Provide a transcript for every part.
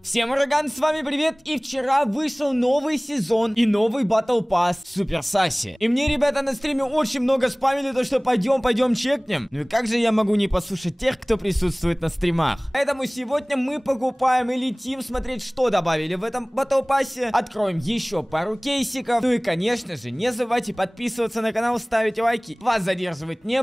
Всем ураган, с вами привет, и вчера вышел новый сезон и новый батл пасс Супер Саси. И мне, ребята, на стриме очень много спамили, то что пойдем, пойдем чекнем. Ну и как же я могу не послушать тех, кто присутствует на стримах? Поэтому сегодня мы покупаем и летим смотреть, что добавили в этом батл пассе. Откроем еще пару кейсиков. Ну и, конечно же, не забывайте подписываться на канал, ставить лайки. Вас задерживать не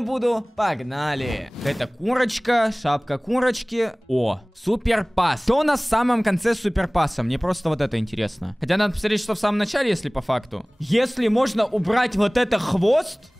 буду, погнали. Это курочка, шапка курочки. О, супер пасс. У нас в самом конце суперпасса. Мне просто вот это интересно. Хотя надо посмотреть, что в самом начале, если по факту. Если можно убрать вот это хвост...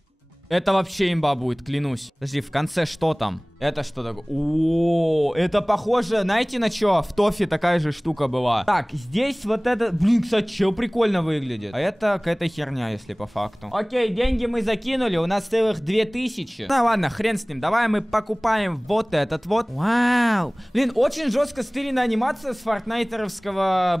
Это вообще имба будет, клянусь. Подожди, в конце что там? Это что такое? О, это похоже, знаете на что? В Тофе такая же штука была. Так, здесь вот это... Блин, кстати, что прикольно выглядит. А это какая-то херня, если по факту. Окей, деньги мы закинули, у нас целых 2000. Ну ладно, хрен с ним. Давай мы покупаем вот этот вот. Вау. Блин, очень жестко стырена анимация с фортнайтеровского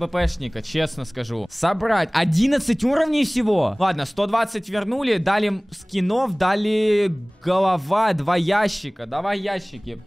БПшника, честно скажу. Собрать. 11 уровней всего. Ладно, 120 вернули, дали скинов, дали голова, два ящика. Давай ящик ящики.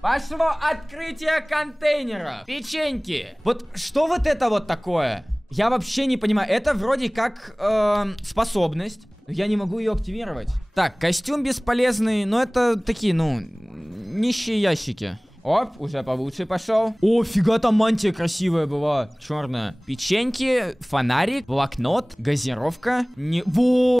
Пошло открытие контейнера. Печеньки. Вот что вот это вот такое? Я вообще не понимаю. Это вроде как э, способность. Но я не могу ее активировать. Так, костюм бесполезный. Но это такие, ну, нищие ящики. Оп, уже получше пошел. О, фига там мантия красивая была. Черная. Печеньки, фонарик, блокнот, газировка. Не... Во!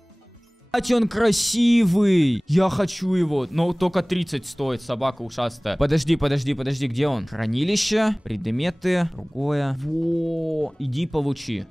Блять, он красивый. Я хочу его. Но только 30 стоит, собака ушастая. Подожди, подожди, подожди, где он? Хранилище, предметы, другое. Во, иди получи.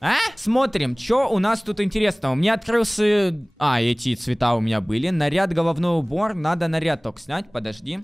А? Смотрим, что у нас тут интересного. У меня открылся... А, эти цвета у меня были. Наряд, головной убор. Надо наряд только снять, подожди.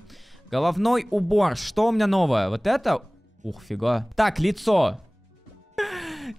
Головной убор. Что у меня новое? Вот это? Ух, фига. Так, лицо.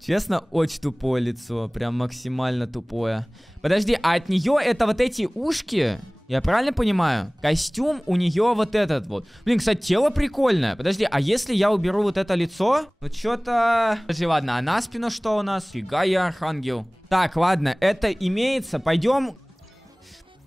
Честно, очень тупое лицо. Прям максимально тупое. Подожди, а от нее это вот эти ушки? Я правильно понимаю? Костюм у нее вот этот вот. Блин, кстати, тело прикольное. Подожди, а если я уберу вот это лицо? Ну, что-то... Подожди, ладно, а на спину что у нас? Фига я архангел. Так, ладно, это имеется. Пойдем...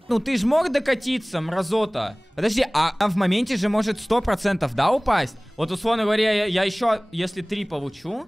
Ну, ты же мог докатиться, мразота. Подожди, а, а в моменте же может 100% да, упасть? Вот, условно говоря, я, я еще, если 3 получу...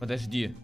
Подожди.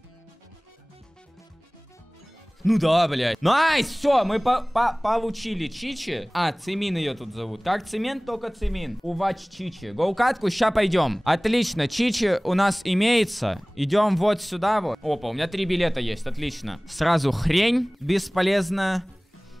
Ну да, блядь. Найс, все, мы по -по получили Чичи. А, Цимин ее тут зовут. Как Цимин, только Цимин.Увач Чичи. Гоукатку, ща пойдем. Отлично, Чичи у нас имеется. Идем вот сюда вот. Опа, у меня три билета есть, отлично. Сразу хрень бесполезная.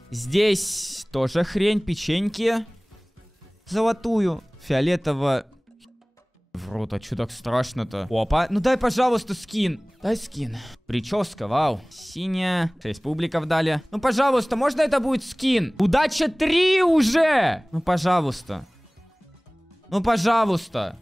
Здесь тоже хрень, печеньки. Золотую. Фиолетово в рот, а что так страшно-то? Опа, ну дай, пожалуйста, скин. Дай скин. Прическа, вау. Синяя. 6 публиков дали. Ну, пожалуйста, можно это будет скин? Удача 3 уже! Ну, пожалуйста. Ну, пожалуйста.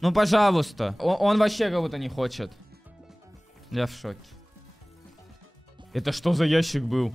Ну, пожалуйста. О он вообще кого-то не хочет. Я в шоке. Это что за ящик был?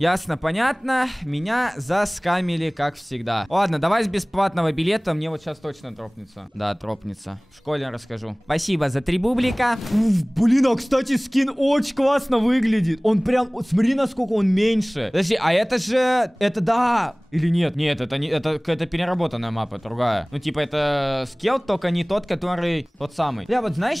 Ясно, понятно. Меня заскамили, как всегда. Ладно, давай с бесплатного билета. Мне вот сейчас точно тропнется. Да, тропнется. В школе расскажу. Спасибо за три бублика. Уф, блин, а, кстати, скин очень классно выглядит. Он прям... Смотри, насколько он меньше. Подожди, а это же... Это да... Или нет? Нет, это не... Это какая-то переработанная мапа, другая. Ну, типа, это скелл, только не тот, который... Тот самый. Бля, вот знаешь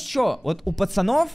что? Вот у пацанов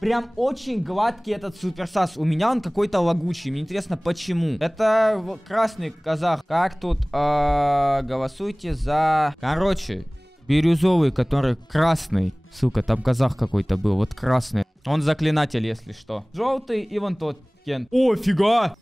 Прям очень гладкий этот суперсас. У меня он какой-то лагучий. Мне интересно, почему. Это красный казах. Как тут? Э, голосуйте за... Короче, бирюзовый, который красный. Сука, там казах какой-то был. Вот красный. Он заклинатель, если что. Желтый и вон тот. Кен. О, фига!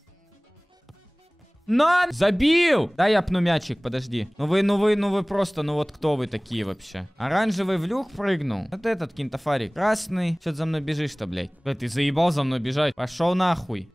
На! Забил! Дай я пну мячик, подожди. Ну вы, ну вы, ну вы просто, ну вот кто вы такие вообще? Оранжевый в люк прыгнул. Это этот кинтофарик. Красный. Что ты за мной бежишь-то, блядь? Блядь, ты заебал за мной бежать. Пошел нахуй.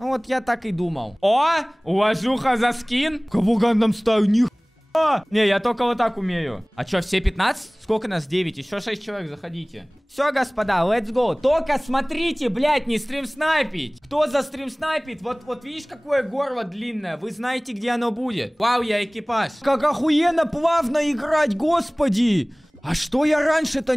Ну вот я так и думал. О! Уважуха за скин. Кого гандам ставь? Них а! Не, я только вот так умею. А что, все 15? Сколько нас? 9. Еще 6 человек, заходите. Все, господа, let's go. Только смотрите, блядь, не стрим снайпить. Кто за стрим снайпит? Вот, вот видишь, какое горло длинное? Вы знаете, где оно будет. Вау, я экипаж. Как охуенно плавно играть, господи. А что я раньше-то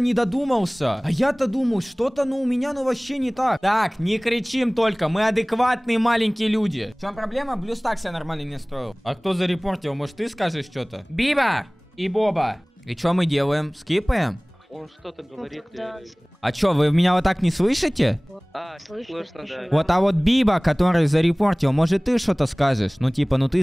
не додумался? А я-то думал, что-то ну у меня ну вообще не так. Так, не кричим только, мы адекватные маленькие люди. В чем проблема? Блюз так себя нормально не строил. А кто зарепортил? Может ты скажешь что-то? Биба и Боба. И что мы делаем? Скипаем? Он что-то говорит. тогда- э, А чё, вы меня вот так не слышите? А, Слышно, слышно, да. Вот, а вот Биба, который зарепортил, может ты что-то скажешь? Ну типа, ну ты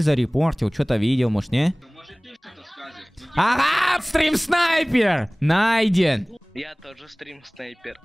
зарепортил, что-то видел, может не? Ага, стрим-снайпер! Найден! Я тоже стрим-снайпер.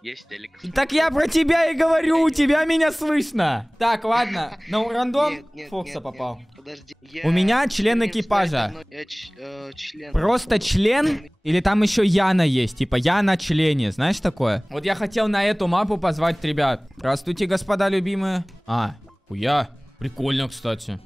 Есть телек. Так я про тебя и говорю, у тебя меня слышно. Так, ладно, на рандом Нет, нет, Фокса нет, попал. нет, Подожди. У меня член экипажа. я э, член. Просто член? Или там еще Яна есть? Типа я на члене, знаешь такое? Вот я хотел на эту мапу позвать ребят. Здравствуйте, господа любимые. А, хуя. Прикольно, кстати.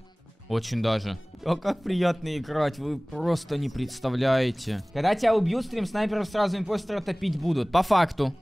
Очень даже. А как приятно играть, вы просто не представляете. Когда тебя убьют, стрим снайперов сразу импостера топить будут. По факту.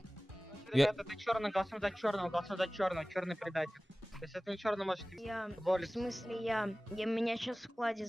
Я- Ребята, это черный, голосуем за черного, голосуем за черного, черный предатель. То есть это не черный, можете... Я, в смысле я, я меня сейчас в складе...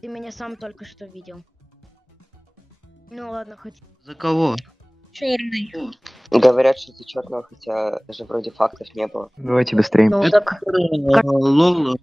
Ты меня сам только что видел. Ну ладно, хоть... За кого? Черный. Говорят, что ты черного, хотя даже вроде фактов не было. Давайте быстрее. Ну так... Лол.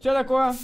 Что такое?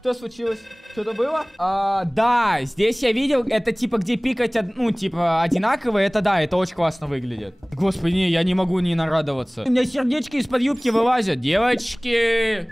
Что случилось? Что-то было? А, да, здесь я видел, это типа где пикать, ну, типа, одинаково, это да, это очень классно выглядит. Господи, я не могу не нарадоваться. У меня сердечки из-под юбки вылазят, девочки.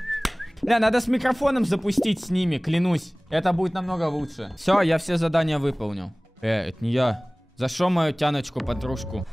Да, надо с микрофоном запустить с ними, клянусь. Это будет намного лучше. Все, я все задания выполнил. Э, это не я. Зашел мою тяночку, подружку.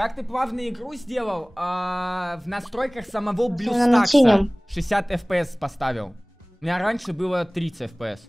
Как ты плавно игру сделал? А, в настройках самого блюстакса натянем. 60 FPS поставил. У меня раньше было 30 FPS.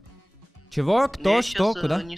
Чего? Кто? Что? э, Куда? не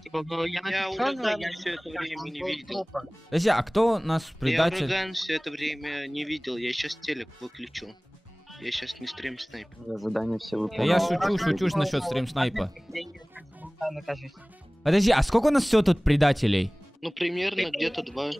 типа, ну, я Я ураган я все это время не видел. Подожди, а кто у нас Я предатель? ураган все это время не видел. Я сейчас телек выключу. Я сейчас не стрим-снайпер. Задание все Да выполнено. я шучу, шучу насчет стрим-снайпа. Накажись. Подожди, а сколько у нас всего тут предателей? Ну, примерно где-то два.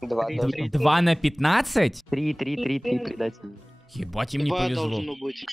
Два три. 2 на 15? Три, три, три, три предателя. Ебать, им не Два повезло. должно быть.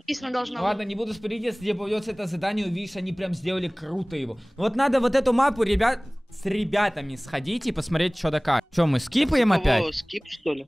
Написано должно Ну ладно, не буду спорить, если тебе поведется это задание, увидишь, они прям сделали круто его. Вот надо вот эту мапу, ребят, с ребятами сходить и посмотреть, что да как. Че, мы скипаем опять? Скип, что ли?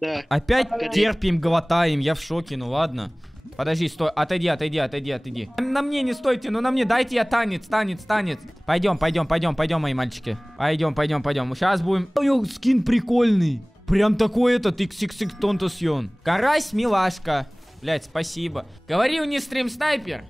Да. Опять терпим, глотаем, я в шоке, ну ладно. Подожди, стой, отойди, отойди, отойди, отойди. На мне не стойте, ну на мне дайте я танец, танец, танец. Пойдем, пойдем, пойдем, пойдем, мои мальчики. Пойдем, пойдем, пойдем. Сейчас будем... Ой, скин прикольный. Прям такой этот XXX Тонтосьон. Карась, милашка. Блять, спасибо. Говорил не стрим снайпер.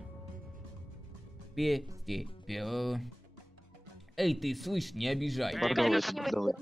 Пе- пе- пе- Эй, ты, слышь, не обижай. Бордовый, бордовый.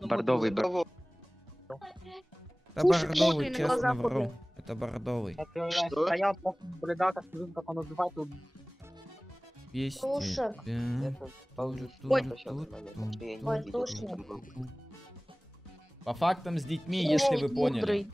Бордовый, бор- Кого? Это Слушай, бордовый, честно глаза вру. Это бордовый. Что? стоял, просто наблюдал, как ты как он убивает, и был. По фактам с детьми, если вы поняли.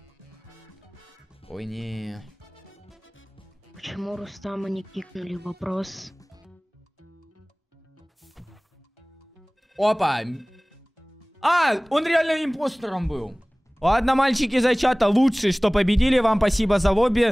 Ой, не. Почему Рустама не кикнули? Вопрос. Опа! А, он реально импостером был. Ладно, мальчики из чата, лучшие, что победили. Вам спасибо за лобби.